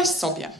Wyobraź sobie,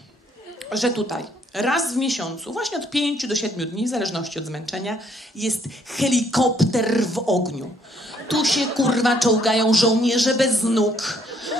że tutaj raz w miesiącu, właśnie od 5 do 7 dni, w zależności od zmęczenia, jest helikopter w ogniu. Tu się kurwa czołgają żołnierze bez nóg.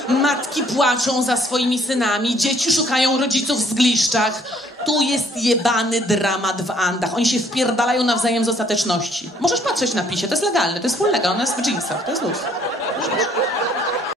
Matki płaczą za swoimi synami, dzieci szukają rodziców w zgliszczach. Tu jest jebany dramat w Andach. Oni się wpierdalają nawzajem z ostateczności. Możesz patrzeć na pisie, to jest legalne, to jest full legal, ona jest w jeansach, to jest luz.